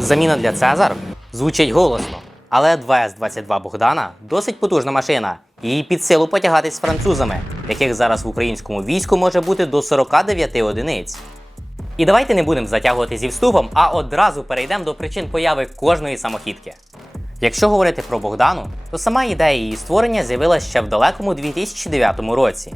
Заміна для Цезар звучить голосно. Але 2С-22 Богдана досить потужна машина. Її під силу потягати з французами, яких зараз в українському війську може бути до 49 одиниць. І давайте не будемо затягувати зі вступом, а одразу перейдемо до причин появи кожної самохідки. Якщо говорити про Богдану, то сама ідея її створення з'явилася ще в далекому 2009 році.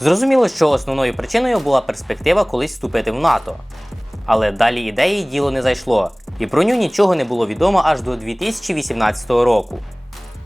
Зрозуміло, що основною причиною була перспектива колись вступити в НАТО. Але далі ідеї діло не зайшло, і про ню нічого не було відомо аж до 2018 року.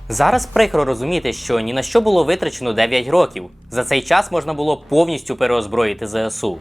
Зараз прикро розуміти, що ні на що було витрачено 9 років. За цей час можна було повністю переозброїти ЗСУ.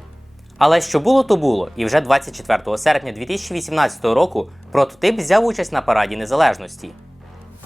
Але що було, то було, і вже 24 серпня 2018 року прототип взяв участь на параді незалежності.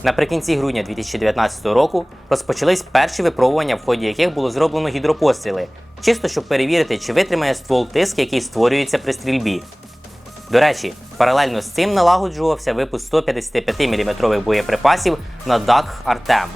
Наприкінці грудня 2019 року розпочались перші випробування, в ході яких було зроблено гідропостріли, чисто щоб перевірити, чи витримає ствол тиск, який створюється при стрільбі. До речі, паралельно з цим налагоджувався випуск 155 мм боєприпасів на Дак Артем.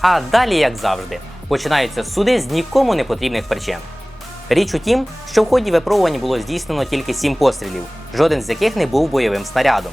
А далі, як завжди, починаються суди з нікому не потрібних причин. Річ у тім, що в ході випробувань було здійснено тільки 7 пострілів, жоден з яких не був бойовим снарядом.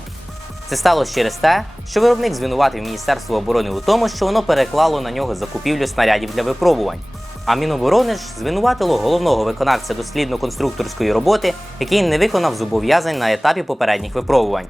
Це сталося через те, що виробник звинуватив Міністерство оборони у тому, що воно переклало на нього закупівлю снарядів для випробувань. А Міноборони ж звинуватило головного виконавця дослідно-конструкторської роботи, який не виконав зобов'язань на етапі попередніх випробувань.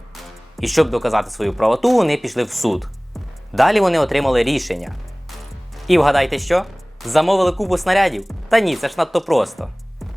І щоб доказати свою правоту, вони пішли в суд. Далі вони отримали рішення. І вгадайте що? Замовили купу снарядів? Та ні, це ж надто просто.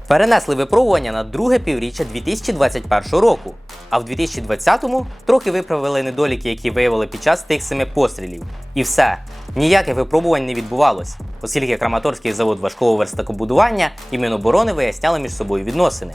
Перенесли випробування на друге півріччя 2021 року, а в 2020-му трохи виправили недоліки, які виявили під час тих семи пострілів. І все. Ніяких випробувань не відбувалось, оскільки Краматорський завод важкого верстакобудування і Міноборони виясняли між собою відносини.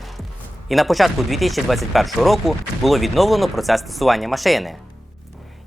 І на початку 2021 року було відновлено процес тестування машини.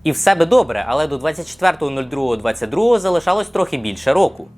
І все би добре, але до 24.02.22 залишалось трохи більше року.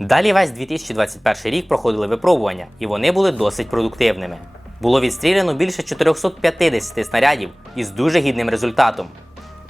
Далі весь 2021 рік проходили випробування, і вони були досить продуктивними. Було відстріляно більше 450 снарядів із дуже гідним результатом.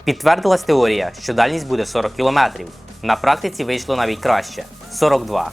Підтвердилась теорія, що дальність буде 40 км. На практиці вийшло навіть краще 42.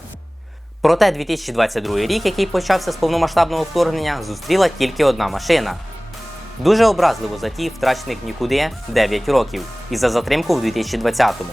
Проте 2022 рік, який почався з повномасштабного вторгнення, зустріла тільки одна машина. Дуже образливо за ті втрачених нікуди 9 років і за затримку в 2020-му.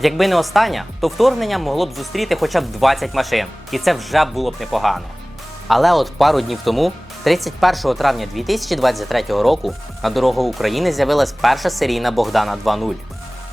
Якби не остання, то вторгнення могло б зустріти хоча б 20 машин, і це вже було б непогано. Але от пару днів тому, 31 травня 2023 року, на дорогах України з'явилась перша серійна Богдана 2.0.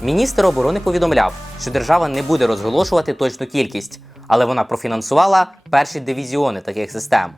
Міністр оборони повідомляв, що держава не буде розголошувати точну кількість, але вона профінансувала перші дивізіони таких систем.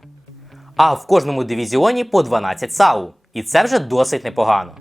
А в кожному дивізіоні по 12 САУ, і це вже досить непогано.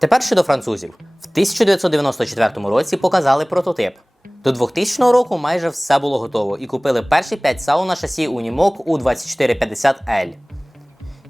Тепер щодо французів. В 1994 році показали прототип. До 2000 року майже все було готово і купили перші 5 САУ на шасі Unimog U2450L.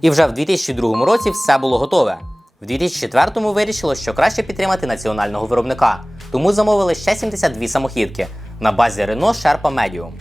І вже в 2002 році все було готове. В 2004 вирішило, що краще підтримати національного виробника, тому замовили ще 72 самохідки на базі Renault Sherpa Medium.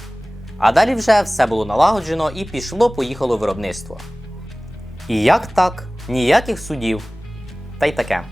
А далі вже все було налагоджено і пішло-поїхало виробництво. І як так? Ніяких судів. Та й таке.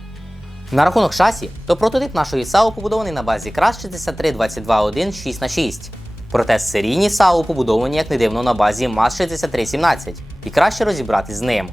На рахунок шасі, то прототип нашої САУ побудований на базі крас 63221 6 х 6 Проте серійні САУ побудовані, як не дивно, на базі МАЗ 6317 і краще розібратись з ним.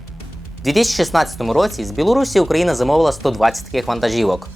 У 2016 році з Білорусі Україна замовила 120 таких вантажівок.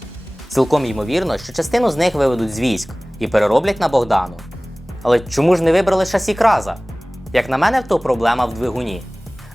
Цілком ймовірно, що частину з них виведуть з військ і перероблять на Богдану. Але чому ж не вибрали шасі краза? Як на мене, то проблема в двигуні.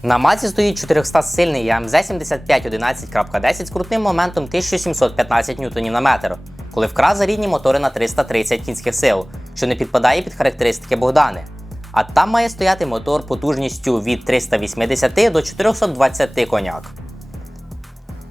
На маці стоїть 400 сильний АМЗ 7511.10 з крутним моментом 1715 Нм на метр, коли в краза рідні мотори на 330 кінських сил, що не підпадає під характеристики Богдани. А там має стояти мотор потужністю від 380 до 420 коняк.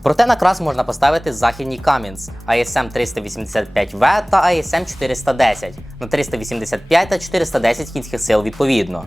Проте на крас можна поставити західні Cummins ASM 385V та ASM 410 на 385 та 410 кінських сил відповідно.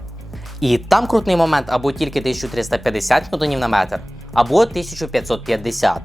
І там крутний момент або тільки 1350 ньютонів на метр, або 1550.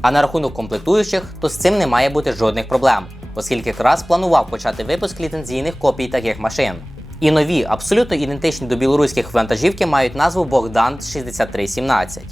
А на рахунок комплектуючих, то з цим не має бути жодних проблем, оскільки крас планував почати випуск ліцензійних копій таких машин. І нові, абсолютно ідентичні до білоруських вантажівки мають назву Богдан 6317.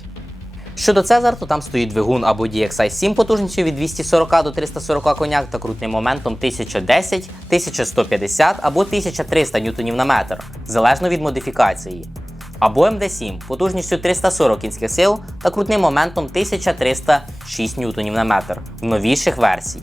Щодо Цезар, то там стоїть двигун або DXI 7 потужністю від 240 до 340 коняк та крутним моментом 1010, 1150 або 1300 ньютонів на метр, залежно від модифікації. Або МД7 потужністю 340 кінських сил та крутним моментом 1306 ньютонів на метр в новіших версій.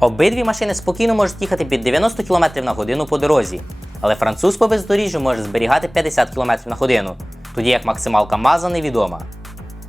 Обидві машини спокійно можуть їхати під 90 км на годину по дорозі, але француз по бездоріжжю може зберігати 50 км на годину, тоді як максималка Маза невідома.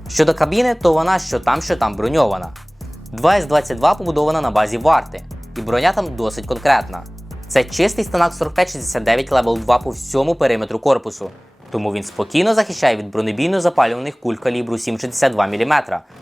Щодо кабіни, то вона що там, що там броньована. 2С-22 побудована на базі варти, і броня там досить конкретна. Це чистий станок 4569 Level 2 по всьому периметру корпусу, тому він спокійно захищає від бронебійно запалюваних куль калібру 762 мм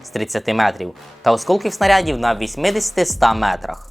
з 30 метрів та осколків снарядів на 80-100 метрах.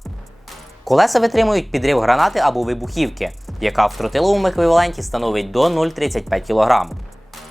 Колеса витримують підрив гранати або вибухівки, яка в тротиловому еквіваленті становить до 0,35 кг.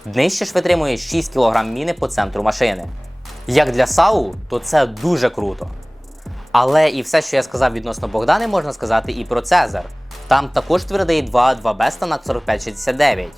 Днище ж витримує 6 кг міни по центру машини. Як для САУ, то це дуже круто. Але і все, що я сказав відносно Богдани, можна сказати і про Цезар. Там також твердий 2-2Б станок 4569.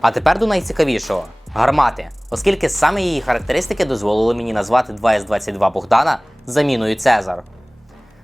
А тепер до найцікавішого гармати, оскільки саме її характеристики дозволили мені назвати 2С22 Богдана заміною Цезар.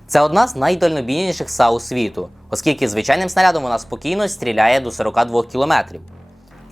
Це одна з найдальнобійніших САУ світу, оскільки звичайним снарядом вона спокійно стріляє до 42 км.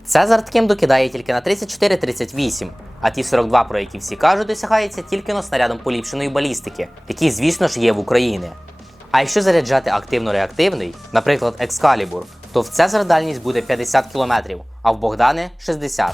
Цезар таким докидає тільки на 34-38, а ті 42, про які всі кажуть, досягається тільки но снарядом поліпшеної балістики, який, звісно ж, є в Україні. А якщо заряджати активно-реактивний, наприклад, Excalibur, то в Цезар дальність буде 50 км, а в Богдани 60.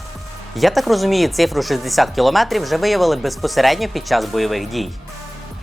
Я так розумію, цифру 60 км вже виявили безпосередньо під час бойових дій.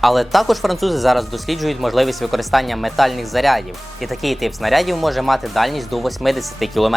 Але також французи зараз досліджують можливість використання метальних зарядів, і такий тип снарядів може мати дальність до 80 км.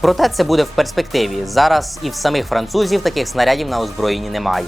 Проте це буде в перспективі. Зараз і в самих французів таких снарядів на озброєнні немає.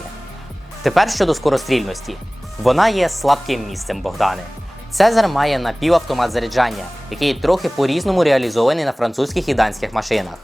Тепер щодо скорострільності. Вона є слабким місцем Богдани. Цезар має напівавтомат заряджання, який трохи по-різному реалізований на французьких і данських машинах.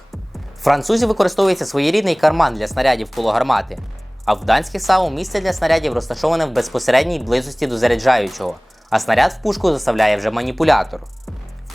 В французів використовується своєрідний карман для снарядів коло гармати, а в данських САУ місце для снарядів розташоване в безпосередній близості до заряджаючого, а снаряд в пушку заставляє вже маніпулятор.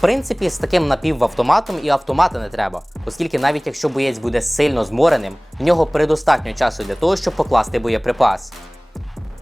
Принципі, з таким напівавтоматом і автомата не треба, оскільки навіть якщо боєць буде сильно змореним, в нього предостатньо часу для того, щоб покласти боєприпас.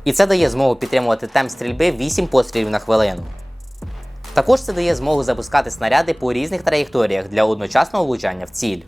І це дає змогу підтримувати темп стрільби 8 пострілів на хвилину. Також це дає змогу запускати снаряди по різних траєкторіях для одночасного влучання в ціль.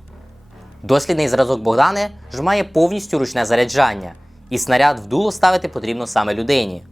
Дослідний зразок Богдани ж має повністю ручне заряджання, і снаряд в дуло ставити потрібно саме людині.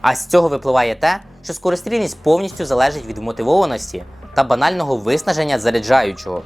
А з цього випливає те, що скорострільність повністю залежить від мотивованості та банального виснаження заряджаючого.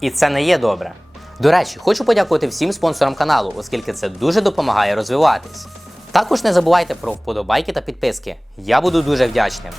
І це не є добре. До речі, хочу подякувати всім спонсорам каналу, оскільки це дуже допомагає розвиватись. Також не забувайте про вподобайки та підписки. Я буду дуже вдячним.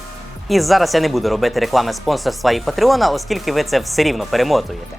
І зараз я не буду робити реклами спонсорства і Патреона, оскільки ви це все рівно перемотуєте.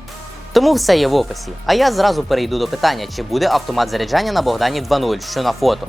Тому все є в описі. А я зразу перейду до питання, чи буде автомат заряджання на Богдані 2.0, що на фото.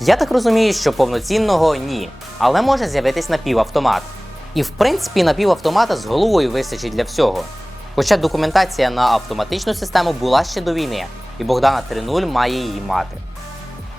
Я так розумію, що повноцінного ні, але може з'явитись напівавтомат. І в принципі напівавтомата з головою вистачить для всього. Хоча документація на автоматичну систему була ще до війни, і Богдана 3.0 має її мати.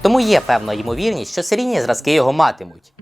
Тому є певна ймовірність, що серійні зразки його матимуть.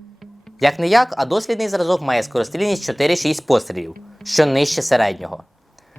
Як не як, а дослідний зразок має скорострільність 4-6 пострілів, що нижче середнього.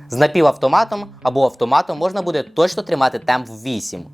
З напівавтоматом або автоматом можна буде точно тримати темп в 8.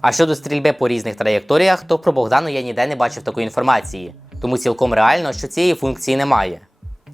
А щодо стрільби по різних траєкторіях, то про Богдану я ніде не бачив такої інформації, тому цілком реально, що цієї функції немає.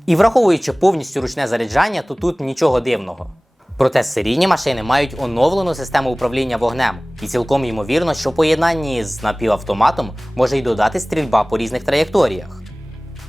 І враховуючи повністю ручне заряджання, то тут нічого дивного. Проте серійні машини мають оновлену систему управління вогнем, і цілком ймовірно, що в поєднанні з напівавтоматом може й додати стрільба по різних траєкторіях.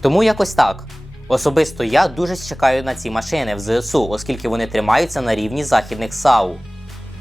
Тому якось так. Особисто я дуже чекаю на ці машини в ЗСУ, оскільки вони тримаються на рівні західних САУ.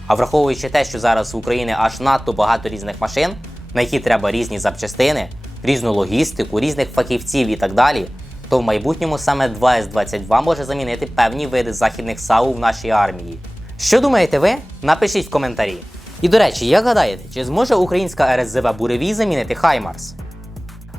А враховуючи те, що зараз в Україні аж надто багато різних машин, на які треба різні запчастини, різну логістику, різних фахівців і так далі, то в майбутньому саме 2С22 може замінити певні види західних САУ в нашій армії. Що думаєте ви? Напишіть в коментарі. І до речі, як гадаєте, чи зможе українська РСЗВ Буревій замінити Хаймарс?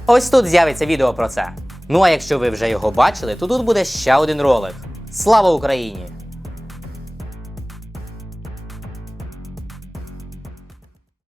Ось тут з'явиться відео про це. Ну а якщо ви вже його бачили, то тут буде ще один ролик. Слава Україні!